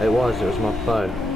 It was, it was my phone.